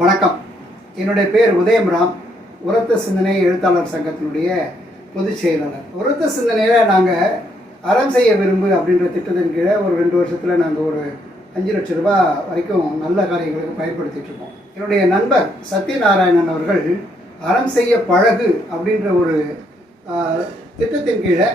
வணக்கம். என்னுடைய பேர் உதயம் ராம். உரத்த சிந்தனை எழுத்தாளர் சங்கத்தினுடைய பொதுச் செயலாளர். உரத்த சிந்தனையில் நாங்கள் அறம் செய்ய விரும்பு அப்படின்ற திட்டத்தின் கீழே ஒரு ரெண்டு வருஷத்தில் நாங்கள் ஒரு அஞ்சு லட்ச ரூபாய் வரைக்கும் நல்ல காரியங்களுக்கு பயன்படுத்திட்டு இருக்கோம். என்னுடைய நண்பர் சத்யநாராயணன் அவர்கள் அறம் செய்ய பழகு அப்படின்ற ஒரு திட்டத்தின் கீழே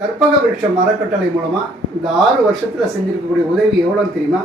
கற்பக விருட்சம் மரக்கட்டளை மூலமாக இந்த ஆறு வருஷத்தில் செஞ்சுருக்கக்கூடிய உதவி எவ்வளோன்னு தெரியுமா?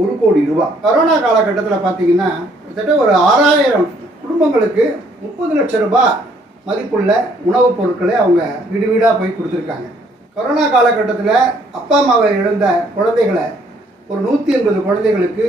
ஒரு கோடி ரூபா. கொரோனா காலகட்டத்தில் பார்த்தீங்கன்னா கிட்டத்தட்ட ஒரு ஆறாயிரம் குடும்பங்களுக்கு முப்பது லட்சம் ரூபாய் மதிப்புள்ள உணவுப் பொருட்களை அவங்க வீடு வீடாக போய் கொடுத்துருக்காங்க. கொரோனா காலகட்டத்தில் அப்பா அம்மாவை இழந்த குழந்தைகளை ஒரு நூற்றி எண்பது குழந்தைகளுக்கு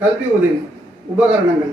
கல்வி உதவி உபகரணங்கள்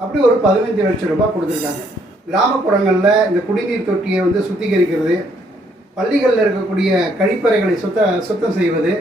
அப்படி ஒரு பதினஞ்சு லட்சம் ரூபாய் கொடுத்துருக்காங்க. கிராமப்புறங்களில் இந்த குடிநீர் தொட்டியை வந்து சுத்திகரிக்கிறது பள்ளிகளில் இருக்கக்கூடிய கழிப்பறைகளை சுத்த சுத்தம் செய்வது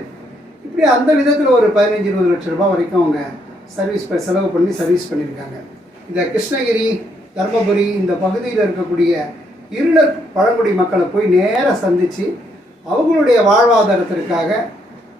இப்படி அந்த விதத்தில் ஒரு பதினஞ்சு இருபது லட்சம் ரூபாய் வரைக்கும் அவங்க சர்வீஸ் ப- செலவு பண்ணி சர்வீஸ் பண்ணியிருக்காங்க. இந்த கிருஷ்ணகிரி தர்மபுரி இந்த பகுதியில் இருக்கக்கூடிய இருளர் பழங்குடி மக்களை போய் நேராக சந்தித்து அவங்களுடைய வாழ்வாதாரத்திற்காக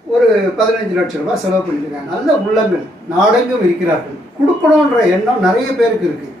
ஒரு பதினஞ்சு லட்சம் ரூபாய் செலவு பண்ணியிருக்காங்க. நல்ல உள்ளங்கள் நாடெங்கும் இருக்கிறார்கள். கொடுக்கணுன்ற எண்ணம் நிறைய பேருக்கு இருக்குது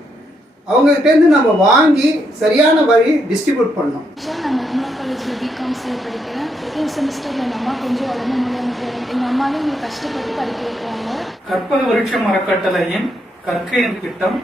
அவங்ககிட்டேருந்து நம்ம வாங்கி சரியான வழி டிஸ்ட்ரிபியூட் பண்ணணும். காலேஜில் பிகாம் சிஏ படிக்கிறேன். செகண்ட் செமஸ்டரில் எங்கள் அம்மா கொஞ்சம் உடம்பு முடியாமல் போகும் எங்கள் அம்மாவே எங்களை கஷ்டப்பட்டு படிக்க வைக்கிறாங்க. கற்பக விருட்சம் அறக்கட்டளையின் கற்கையின் திட்டம்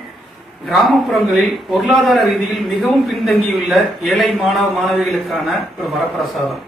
கிராமப்புறங்களில் பொருளாதார ரீதியில் மிகவும் பின்தங்கியுள்ள ஏழை மாணவ மாணவிகளுக்கான ஒரு வரப்பிரசாதம்.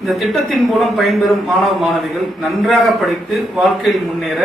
இந்த திட்டத்தின் மூலம் பயன்பெறும் மாணவ மாணவிகள் நன்றாக படித்து வாழ்க்கையில் முன்னேற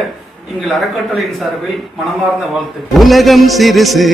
எங்கள் அறக்கட்டளையின் சார்பில் மனமார்ந்த வாழ்த்துக்கள். உலகம் சிறுசு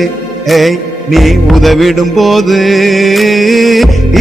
ஏய் நீ உதவிடும் போது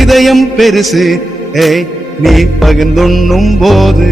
இதயம் பெருசு. ஏய் நீ பகிர்ந்துண்ணும் போது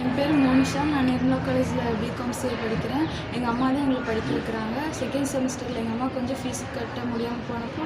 என் பேர் மோனிஷா. நான் நிர்மலா காலேஜில் பிகாம் சிஏ படிக்கிறேன். எங்கள் அம்மா தான் எங்களை படிக்க வைக்கிறாங்க செகண்ட் செமஸ்டரில் எங்கள் அம்மா கொஞ்சம் ஃபீஸ் கட்ட முடியாமல் போனப்போ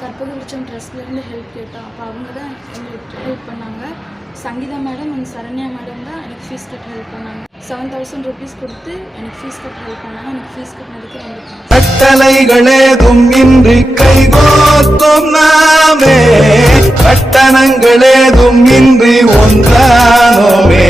கற்பக விருட்சம் ட்ரஸ்ட்லேருந்து ஹெல்ப் கேட்டோம் அப்போ அவங்க தான் எங்களுக்கு ஹெல்ப் பண்ணாங்க. Sangeetha madam and Saranya madam fees கட்ட ஹெல்ப் பண்ணாங்க. செவன் தௌசண்ட் ருபீஸ் கொடுத்து எனக்கு ஃபீஸ் கட்ட ஹெல்ப் பண்ணாங்க. எனக்கு ஃபீஸ் கட்டினதுக்கு ரொம்ப. கட்டளைகளேதும் இன்றி கைகோத்தும் நாமே. கட்டணங்களேதும் இன்றி ஒன்றானோமே.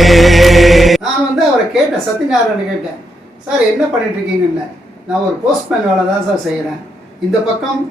நான் வந்து அவரை கேட்டேன் சத்யநாராயணனை கேட்டேன். சார் என்ன பண்ணிட்டு இருக்கீங்கன்னு நான் ஒரு போஸ்ட்மேன் வேலை தான் சார் செய்கிறேன் இந்த பக்கம்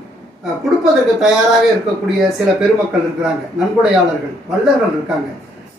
கொடுப்பதற்கு தயாராக இருக்கக்கூடிய சில பெருமக்கள் இருக்கிறாங்க நன்கொடையாளர்கள் வள்ளர்கள் இருக்காங்க.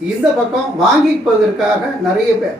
இந்த பக்கம் வாங்கிப்பதற்காக நிறைய பேர்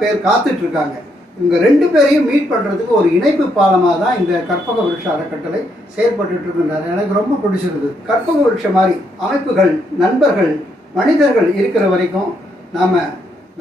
பேர் காத்துட்டு இருக்காங்க இவங்க ரெண்டு பேரையும் மீட் பண்ணுறதுக்கு ஒரு இணைப்பு பாலமாக தான் இந்த கற்பக விருட்ச அறக்கட்டளை செயல்பட்டுட்டு இருக்கின்றார் எனக்கு ரொம்ப பிடிச்சிருந்தது கற்பக விருட்ச மாதிரி அமைப்புகள் நண்பர்கள் மனிதர்கள் இருக்கிற வரைக்கும் நாம்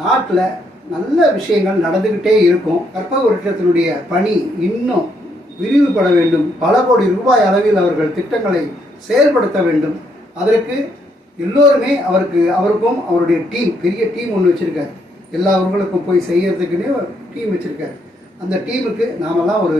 நாட்டில் நல்ல விஷயங்கள் நடந்துக்கிட்டே இருக்கும். கற்பக விருட்சத்தினுடைய பணி இன்னும் விரிவுபட வேண்டும். பல கோடி ரூபாய் அளவில் அவர்கள் திட்டங்களை செயல்படுத்த வேண்டும். அதற்கு எல்லோருமே அவருக்கு அவருக்கும் அவருடைய டீம் பெரிய டீம் ஒன்று வச்சுருக்காரு. எல்லா ஊர்களுக்கும் போய் செய்கிறதுக்குன்னே ஒரு டீம் வச்சுருக்காரு. அந்த டீமுக்கு நாமெல்லாம் ஒரு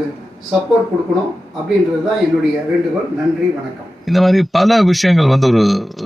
சப்போர்ட் கொடுக்கணும் அப்படின்றது தான் என்னுடைய வேண்டுகோள். நன்றி வணக்கம். இந்த மாதிரி பல விஷயங்கள் வந்து ஒரு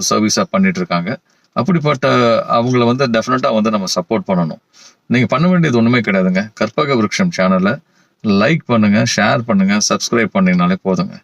சர்வீஸாக பண்ணிட்டு இருக்காங்க அப்படிப்பட்ட அவங்கள வந்து டெஃபினட்டாக வந்து நம்ம சப்போர்ட் பண்ணணும். நீங்கள் பண்ண வேண்டியது ஒன்றுமே கிடையாதுங்க. கற்பக விருட்சம் சேனலை லைக் பண்ணுங்கள் ஷேர் பண்ணுங்கள் சப்ஸ்கிரைப் பண்ணிங்கனாலே போதுங்க.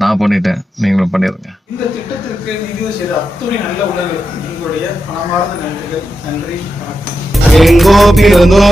நான் பண்ணிட்டேன். நீங்களும் பண்ணிடுங்க இந்த திட்டத்திற்கு நிதி செய்த அத்துணை நல்ல உள்ளங்களுக்கு எங்களுடைய மனமார்ந்த நன்றிகள். நன்றி எங்கோ பிறந்தோ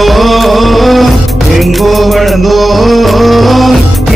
எங்கோ வளர்ந்தோ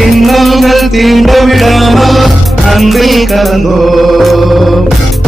இன்னல்கள் தீண்ட விடாமல் அன்பில் கலந்தோ.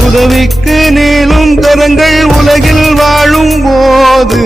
உதவிக்கு நீளும் கரங்கள் உலகில் வாழும் போது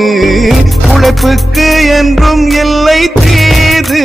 உழைப்புக்கு என்றும் எல்லை தீது.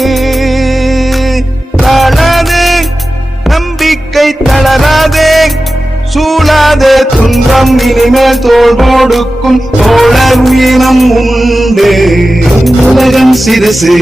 உலகம் இனிமேல் தோல் போடுக்கும். தோழர் வீரம் உண்டு. உலகம் சிறுசு.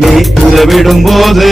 நீ உதவிடும் போது